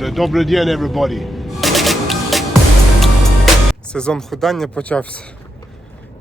Добрий день, everybody. Сезон ходання почався.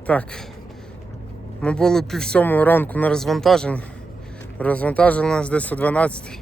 Так. Ми були пів сьомого ранку на розвантаженні. Розвантажили нас десь о 12.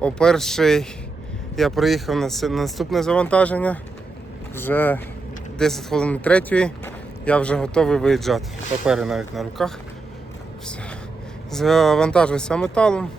О перший я приїхав на наступне завантаження. Вже 10 хвилин третьої. Я вже готовий виїжджати. Папери навіть на руках. Все. Завантажився металом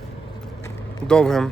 довгим.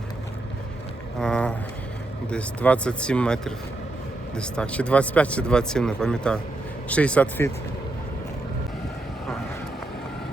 Десь 27 метрів. Десь так. Чи 25, чи 27, не пам'ятаю. 60 фіт.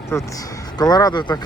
Тут в Колорадо так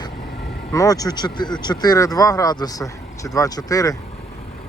ночі 4-2 градуси чи 2-4,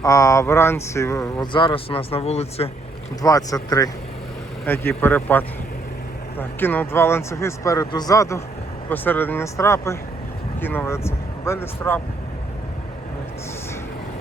а вранці, от зараз у нас на вулиці 23. Який перепад. Так, кинув два ланцюги спереду ззаду, посередині страпи, кинув це белі страп.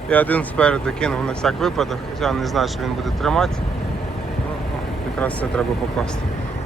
І один спереду кинув на всяк випадок, хоча не знаю, що він буде тримати. Ну, якраз це треба покласти.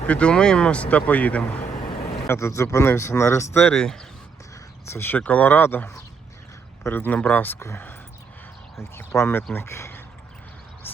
Підумаємося та поїдемо. Я тут зупинився на рестерії. Це ще Колорадо перед Небраскою. Який пам'ятник.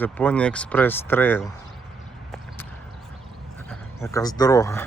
Японія Експрес Трейл. Якась дорога.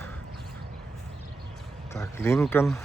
Так, Лінкольн.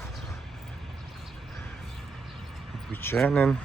Бучанин.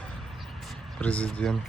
Президент.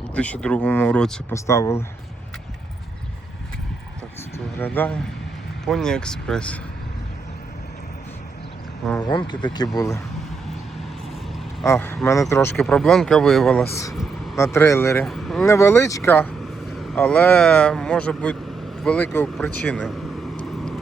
У 2002 році поставили. Так це виглядає. Поні Експрес. Гонки такі були. А, в мене трошки проблемка виявилась на трейлері. Невеличка, але може бути великою причиною.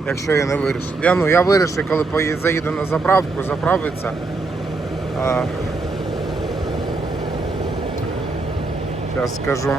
Якщо я не вирішу. Я, ну, я вирішу, коли заїду на заправку, заправиться. А, Зараз скажу.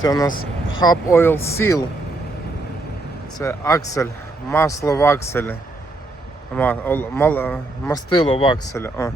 Це у нас Hub Oil Seal. Це аксель, масло в акселі. Мастило в акселі. О.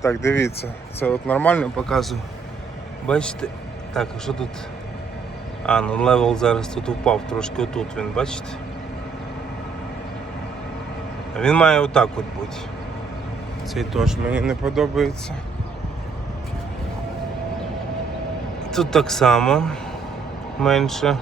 Так, дивіться, це от нормально показую. Бачите? Так, що тут? А, ну левел зараз тут упав трошки отут він, бачите? А Він має отак от бути. Цей теж мені не подобається. Тут так само менше.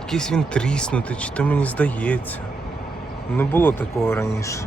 Якийсь він тріснутий, чи то мені здається. Не було такого раніше.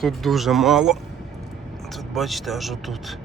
Тут дуже мало. Бачите, аж отут.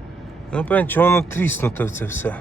Ну, певно, чого воно тріснуте це все.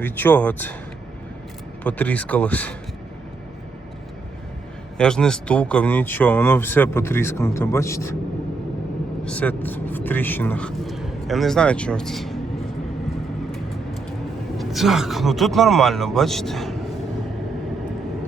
Від чого це потріскалось? Я ж не стукав, нічого, воно все потріскнуте, бачите? Все в тріщинах. Я не знаю чого це. Так, ну тут нормально, бачите?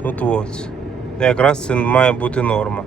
Тут от. Якраз це має бути норма.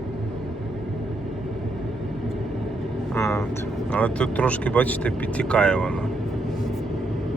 От. Але тут трошки, бачите, підтікає воно.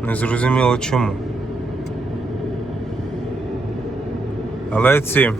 Незрозуміло чому. Але ці.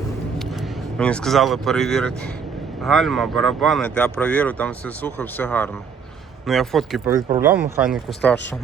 Мені сказали перевірити гальма, барабани, я провірив, там все сухо, все гарно. Ну я фотки повідправляв механіку старшому,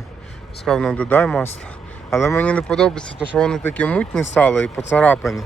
сказав, ну додай масло. Але мені не подобається, те, що вони такі мутні стали і поцарапані.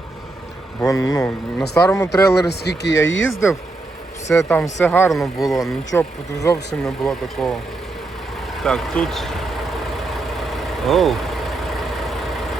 Бо ну, на старому трейлері, скільки я їздив, все там все гарно було, нічого тут зовсім не було такого. Так, тут. Оу.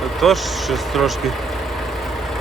Тут теж щось трошки.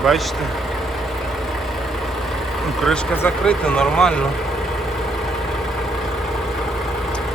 Бачите? Ну, Кришка закрита, нормально.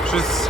Щось,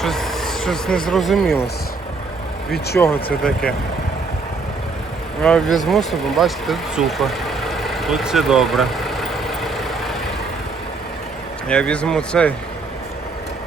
щось, щось не зрозумілось. Від чого це таке? Я візьму собі, бачите, тут сухо. Тут все добре. Я візьму цей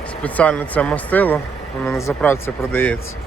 спеціально це мастило, воно на заправці продається.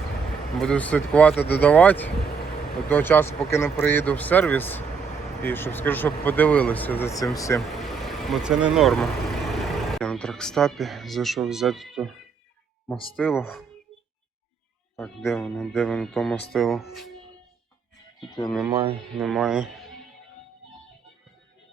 Буду слідкувати, додавати до того часу, поки не приїду в сервіс. І щоб скажу, щоб подивилися за цим всім. Бо це не норма. Я на тракстапі зайшов взяти то мастило. Так, де воно? Де воно то мастило? Тут його немає, немає.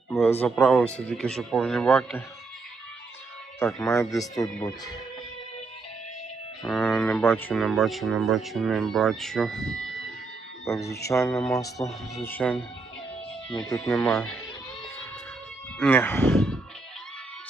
Бо я заправився тільки що повні баки. Так, має десь тут бути. Е, Не бачу, не бачу, не бачу, не бачу. Так, звичайне масло, звичайно. Ну тут немає. Ні.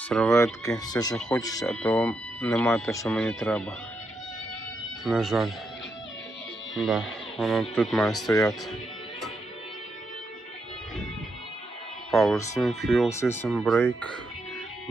Серветки, все, що хочеш, а то немає те, що мені треба. На жаль. Да, воно тут має стояти. Power Steering, Fuel System, Brake.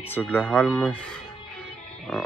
Це для гальми.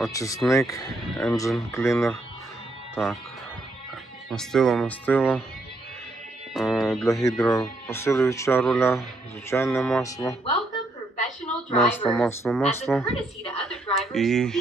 Очисник, Engine Cleaner. Так. Мастило, мастило. Для гідропосилювача руля, звичайне масло. Масло, масло, масло. І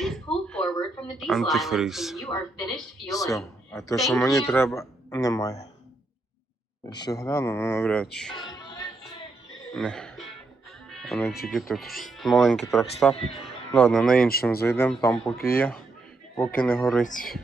finished Все. А те, що мені треба, немає. Я ще гляну, ну навряд чи. Не. Воно тільки тут. Маленький тракстап. Ладно, на іншим зайдемо, там поки є, поки не горить.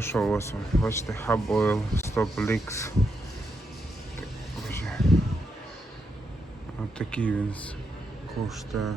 Що ось бачите, Hub Oil, Stop Leaks. Ось такий він коштує.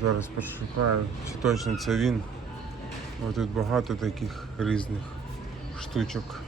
Зараз пошукаю, чи точно це він. Ось тут багато таких різних штучок.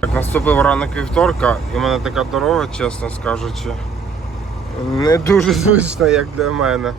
Так, наступив ранок вівторка, і в мене така дорога, чесно скажучи, не дуже звична, як для мене.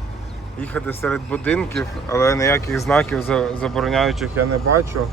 Їхати серед будинків, але ніяких знаків забороняючих я не бачу.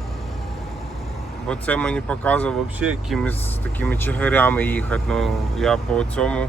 Бо це мені показував взагалі якимись такими чигарями їхати. Ну, я по цьому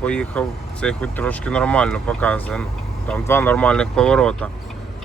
поїхав, це хоч трошки нормально показує. Ну, Там два нормальних поворота.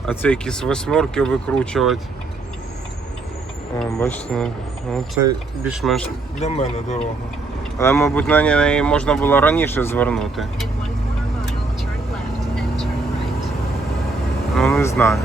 А це якісь восьмерки викручувати. О, бачите, ну це більш-менш для мене дорога. Але, мабуть, на неї можна було раніше звернути. Ну не знаю.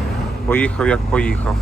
Поїхав як поїхав.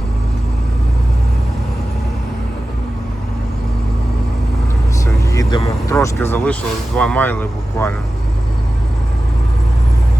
Все, їдемо. Трошки залишилось 2 майли буквально.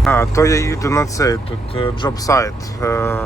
А, то я їду на цей тут е, джобсайт. Е,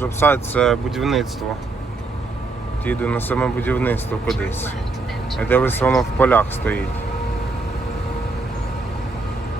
Джобсайт це будівництво. Їду на саме будівництво кудись. Я дивлюсь, воно в полях стоїть.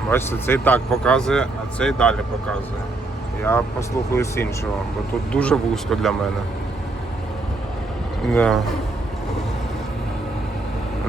Бачите, цей так показує, а цей далі показує. Я послухаюсь іншого, бо тут дуже вузько для мене. Да.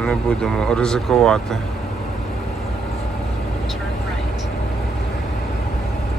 Не будемо ризикувати.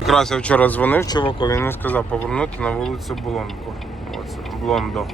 Якраз я вчора дзвонив чуваку, він мені сказав повернути на вулицю Блонку. Оце, Блондо.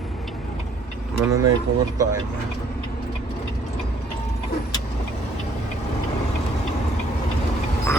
Ми на неї повертаємо.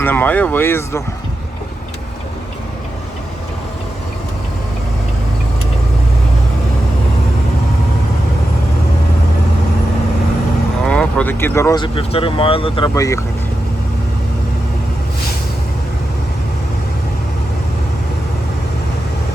Немає виїзду. О, по такій дорозі півтори майли треба їхати.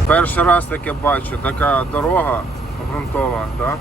Перший раз таке бачу, така дорога ґрунтова, да?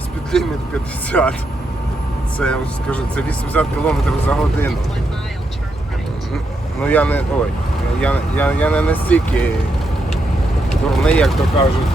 Спідліміт 50. Це, скажу, це 80 км за годину. Ну, Ну я не. Ой, я, я, я не настільки дурний, як то кажуть.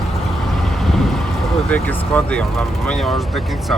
Ось деякі склади, мені аж до кінця.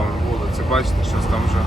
Це бачите, щось там вже.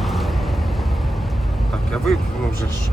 Так, я випну вже ж.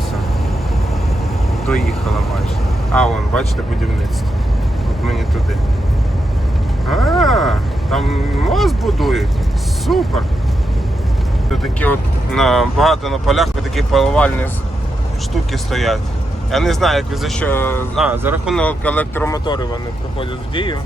Все. Доїхала майже. А, вон, бачите, будівництво. От мені туди. А, там мост будують. Супер. Тут такі от на, багато на полях такі поливальні з- штуки стоять. Я не знаю, як за що. А, за рахунок електромоторів вони приходять в дію.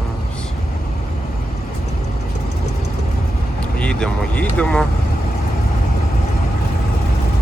Ось. Їдемо, їдемо.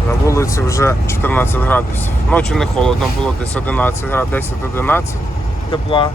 На вулиці вже 14 градусів. Ночі не холодно було, десь 11 градусів, 10-11 тепла.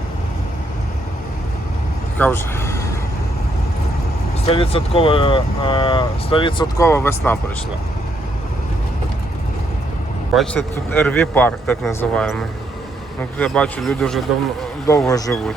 Така вже 100% е, 100% весна прийшла. Бачите, тут RV парк так називаємо. Ну, тут я бачу, люди вже давно, довго живуть.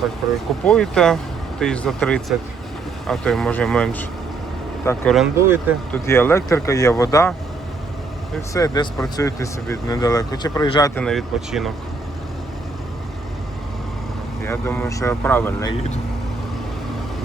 Так купуєте тисяч за 30, а то й може менше. Так орендуєте. Тут є електрика, є вода. І все, десь працюєте собі недалеко. Чи приїжджаєте на відпочинок. Я думаю, що я правильно їду.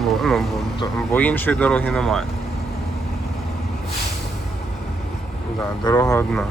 Бо, ну, бо, бо іншої дороги немає. Да, дорога одна.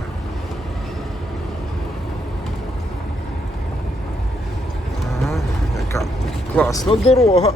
Ага, яка класна дорога.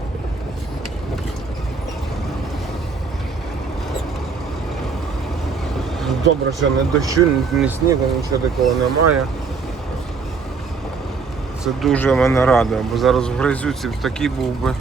Добре, що не дощу, ні снігу, нічого такого немає. Це дуже мене радує, бо зараз в грязюці такий був би.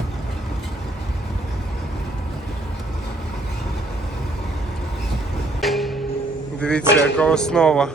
Основа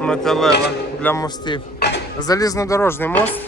металева для мостів. Залізнодорожний мост.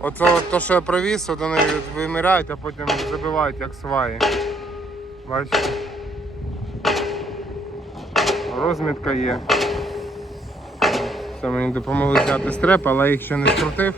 Ото то, що я привіз, от вони вимирають, а потім забивають як сваї. Бачите? Розмітка є. Це мені допомогли зняти стреп, але я їх ще не скрутив.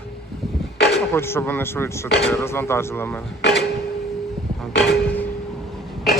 Ну, хочу, щоб вони швидше розвантажили мене.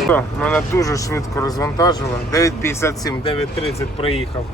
Мене дуже швидко розвантажило. 9.57, 9.30 проїхав.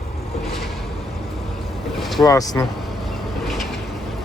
Класно.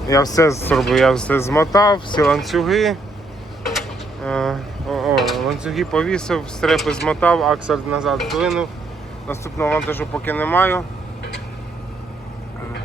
Я все зробив, я все змотав, всі ланцюги. Е, о, ланцюги повісив, стрепи змотав, аксель назад здвинув. Наступного вантажу поки не маю. Е,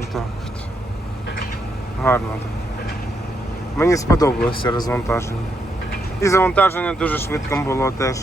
Отак. Гарно так. Мені сподобалося розвантаження. І завантаження дуже швидко було теж.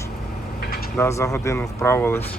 Да, за годину вправились.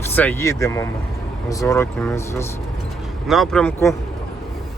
Все, їдемо ми в зворотньому напрямку.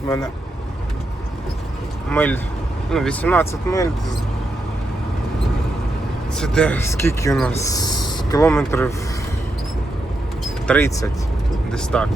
У мене миль, ну 18 миль. Це де скільки у нас? Кілометрів 30 десь так.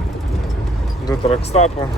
До тракстапу.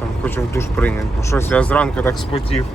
Там хочу в душ прийняти, бо щось я зранку так спотів.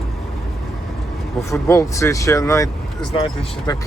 Бо футбол це ще навіть, знаєте, ще так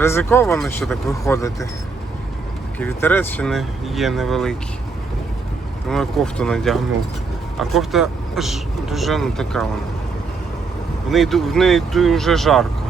ризиковано ще так виходити. Такий вітерець ще не є невеликий. Тому я кофту надягнув. А кофта ж дуже ну, така вона. В неї, в неї дуже жарко.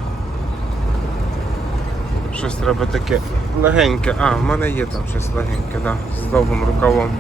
Щось треба таке легеньке. А, в мене є там щось легеньке, да, з довгим рукавом.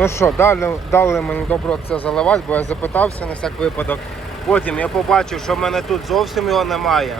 Ну що, дали, дали мені добро це заливати, бо я запитався на всяк випадок. Потім я побачив, що в мене тут зовсім його немає.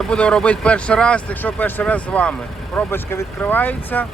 Я буду робити перший раз, якщо перший раз з вами. Пробочка відкривається.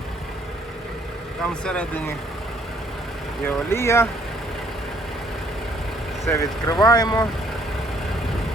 Там всередині є олія. Все відкриваємо.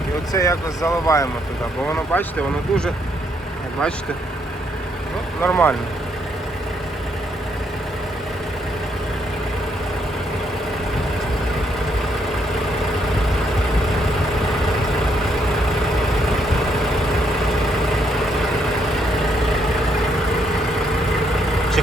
І оце якось заливаємо туди. Бо воно, бачите, воно дуже, як бачите, ну, нормально.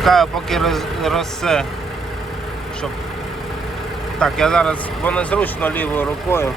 Чекаю, поки роз, розсе. Щоб... Так, я зараз, бо незручно лівою рукою.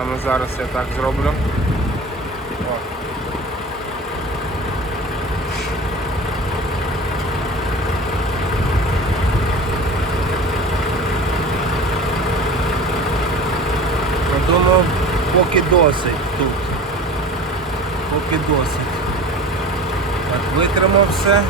А ну зараз я так зроблю. О. Думаю, поки досить тут. Поки досить. Так, витримав все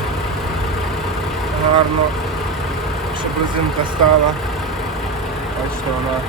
гарно, щоб резинка стала. Бачите, вона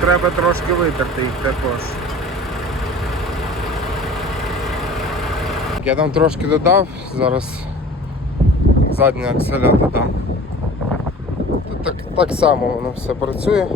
треба трошки витерти їх також. Я там трошки додав, зараз задня акселя додам. Тут так, так само воно все працює.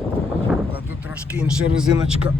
А тут трошки інша резиночка.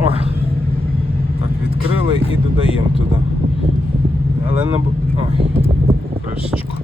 О. Так, відкрили і додаємо туди. Але б- Ой, кришечку.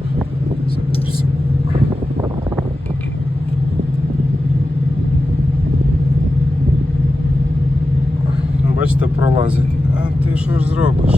Ну, Бачите, пролазить. А ти що ж зробиш?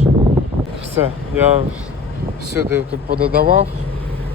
Все, я всюди тут пододавав.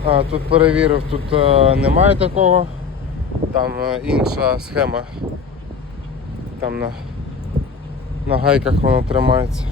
А, тут перевірив, тут е, немає такого. Там е, інша схема. Там на на гайках воно тримається.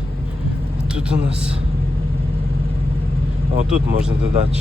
Тут у нас. О, тут можна додати.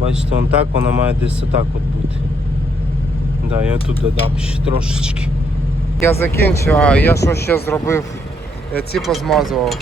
Бачите, вон так воно має десь отак от бути. Да, я тут додам ще трошечки. Я закінчив, а я що ще зробив? Я ці позмазував.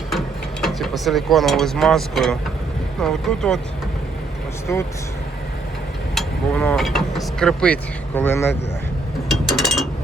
Типу силиконовою змазкою. Ну тут от, ось тут. Бо воно скрипить, коли на-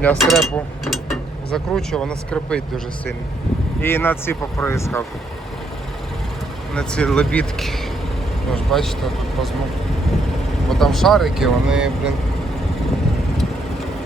Я стрепу закручую, вона скрипить дуже сильно. І на ці поприскав. На ці лебідки. Ви ж бачите, тут позму. Бо там шарики, вони, блін,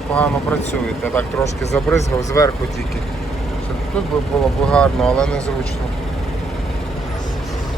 погано працюють. Я так трошки забризгав зверху тільки. Тут би було б гарно, але незручно.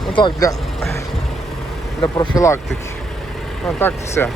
Ну так, для, для профілактики. Ну так все.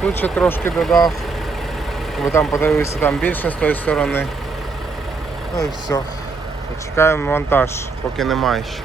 Тут ще трошки додав. Бо там подивився, там більше з тої сторони. Ну і все. Чекаємо монтаж, поки немає ще.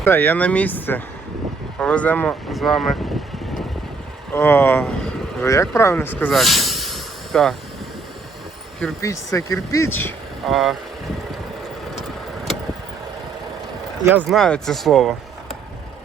Все, я на місці. Повеземо з вами. О, як правильно сказати? Так. Кирпіч це кирпіч, а я знаю це слово.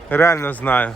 Реально знаю.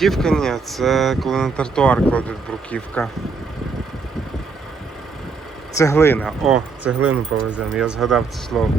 Бурківка ні, це коли на тротуар кладуть бурківка. Цеглина. О, цеглину повеземо, я згадав це слово.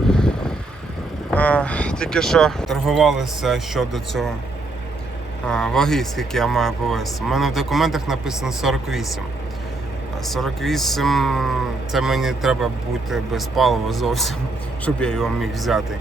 А, тільки що торгувалися щодо цього а, ваги, скільки я маю повезти. У мене в документах написано 48. А 48 це мені треба бути без палива зовсім, щоб я його міг взяти.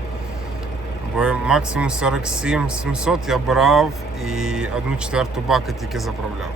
Бо максимум 47 700 я брав і одну четверту бака тільки заправляв.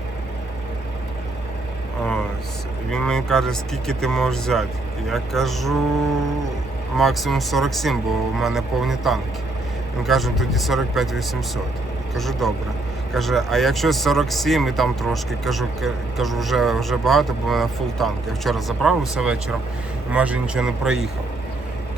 Ось. Він мені каже, скільки ти можеш взяти. Я кажу максимум 47, бо в мене повні танки. Він каже, «Ну, тоді 45 800. Кажу, добре. Каже, а якщо 47 і там трошки, кажу, кажу вже, вже багато, бо в мене фул танк. Я вчора заправився вечором і майже нічого не проїхав.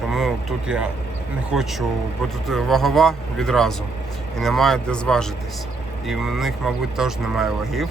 Тому тут я не хочу, бо тут вагова відразу і немає де зважитись. І в них, мабуть, теж немає вагів.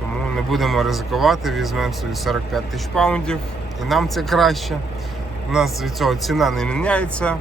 Тому не будемо ризикувати, візьмемо собі 45 тисяч паундів, і нам це краще. У нас від цього ціна не міняється,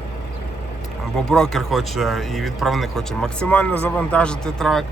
бо брокер хоче і відправник хоче максимально завантажити трак.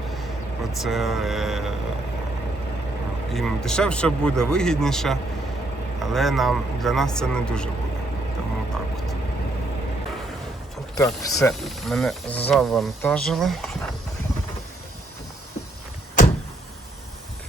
Оце е, їм дешевше буде, вигідніше, але нам, для нас це не дуже буде. Тому так от. Так, все, мене завантажили.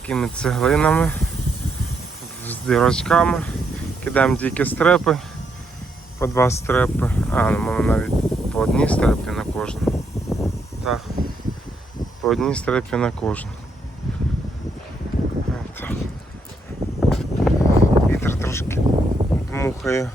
Такими цеглинами, з дірочками. Кидаємо тільки стрепи, по два стрепи. А, ну мене навіть по одній стрепі на кожну. Так. По одній стрепі на кожну. Вітер трошки дмухає.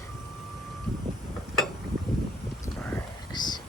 Якось-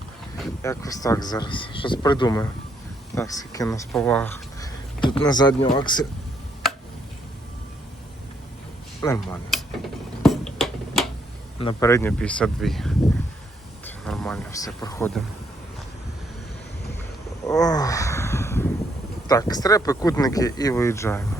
Якось так зараз. Щось придумаю. Так, скільки у нас поваг. Тут на задньому аксі. Нормально. На передню 52. Нормально все проходимо. Ох. Так, стрепи, кутники і виїжджаємо.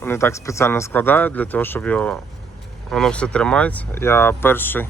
Вони так спеціально складають для того, щоб його воно все тримається. Я перший,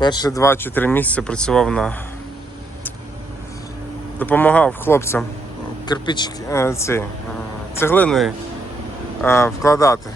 перші 2-3 місяці працював на. Допомагав хлопцям кирпич е, ці, е, цеглини е, вкладати.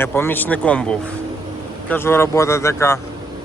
Я помічником був. Кажу, робота така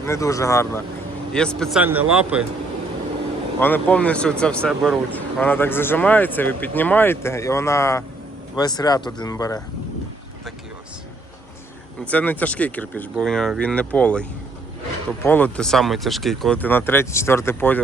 не дуже гарна. Є спеціальні лапи, вони повністю це все беруть. Вона так зажимається, ви піднімаєте і вона весь ряд один бере. Такий ось. Це не тяжкий кирпич, бо він не полий. То поло ти самий тяжкий. Коли ти на третій, четвертий по-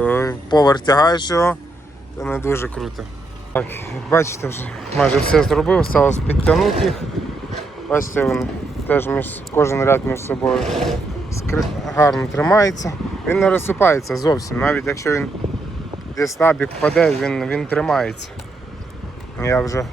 поверх тягаєш його, це не дуже круто. Так, бачите, вже майже все зробив, сталося підтягнути їх. Бачите, вони теж між кожен ряд між собою гарно тримається. Він не розсипається зовсім, навіть якщо він десь набік впаде, він, він тримається. Я вже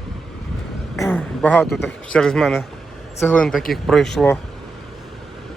багато так через мене цеглин таких пройшло.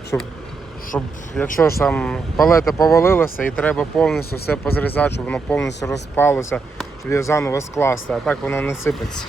Щоб, щоб якщо ж там палета повалилася і треба повністю все позрізати, щоб воно повністю розпалося, щоб його заново скласти, а так воно не сипеться.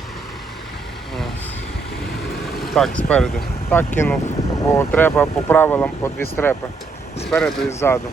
Так, спереду. Так кинув, бо треба по правилам по дві стрепи. Спереду і ззаду.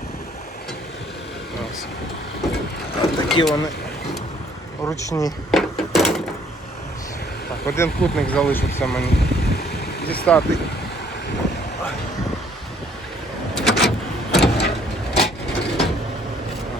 Ось. Такі вони ручні. Так, один кутник залишився мені дістати.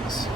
Ось.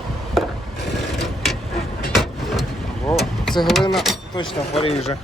цеглина точно поріже.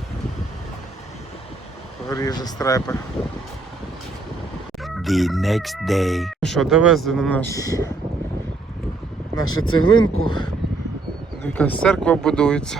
Поріже стрепи. The next day. Що, довезли на наш, нашу цеглинку. Якась церква будується.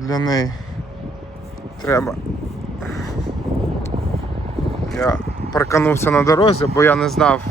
Для неї треба. Я парканувся на дорозі, бо я не знав,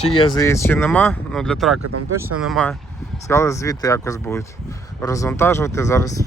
чи є заїзд, чи нема. Ну для трака там точно немає. Сказали, звідти якось будуть розвантажувати. Зараз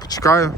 почекаю,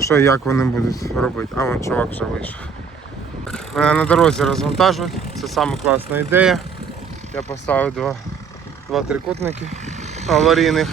що і як вони будуть робити. А вон чувак вже вийшов. Мене на дорозі розвантажують. Це саме класна ідея. Я поставив два, два трикутники аварійних.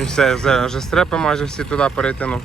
І все, вже, стрепи майже всі туди перетягнув.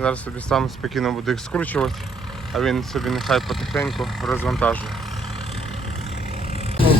Зараз собі сам спокійно буду їх скручувати, а він собі нехай потихеньку розвантажує.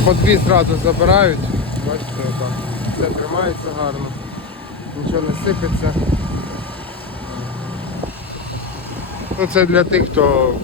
По дві зразу забирають. Бачите, отак. Все тримається гарно, нічого не сипеться. Ну це для тих, хто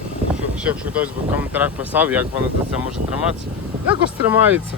що- якщо хтось в коментарях писав, як воно за це може триматися. Якось тримається.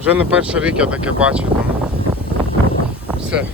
Вже не перший рік я таке бачу. Тому. Все.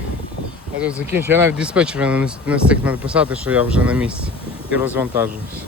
Я тут закінчу. Я навіть диспетчеру не, встиг написати, що я вже на місці і розвантажуюсь.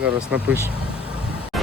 Зараз напишу.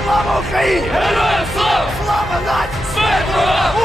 Слава Україні! Героям слава! Слава нації! Смерть